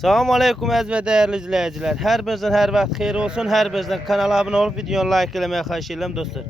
Selamun Aleyküm əziz və dəyərli izləyicilər. Hər birinizin hər vaxt xeyir olsun. Hər birinizdən kanala abunə olub videonu like eləməyi xahiş edirəm dostlar.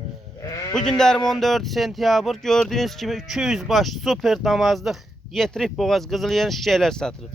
Bu günlərim 14 sentyabr. Gördüyünüz kimi 200 baş super damazlıq yetirib boğaz qızıl yeni çiçəklər satılır.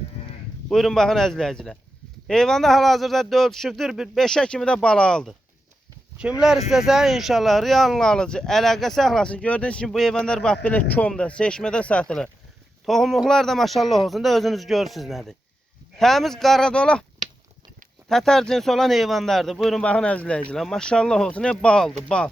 Buyurun baxın əziz izləyicilər. Heyvanda hal-hazırda 4 şüftür, bir 5-ə kimi də bala aldı. Kimlər istəsə inşallah riyanlı alıcı əlaqə saxlasın. Gördüyünüz kimi bu heyvanlar bax belə komda, seçmədə satılır. Toxumluqlar da maşallah olsun da özünüz görürsüz nədir. Təmiz qara dolaq tətər cins olan heyvanlardır. Buyurun baxın əzizləyicilər. Maşallah olsun. Ne baldır, bal.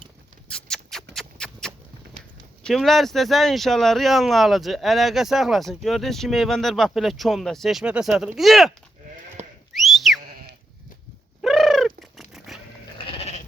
Kimlər istəsə inşallah riyanlı alıcı əlaqə saxlasın. Gördüyünüz kimi heyvanlar bax belə komda, seçmədə satılır. Gidiyor.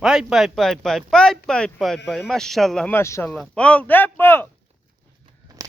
Vay bay bay bay bay bay bay bay maşallah maşallah bal de bal.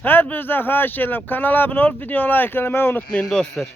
Her birinizden xahiş edirəm kanala abunə olub videonu like eləməyi unutmayın dostlar.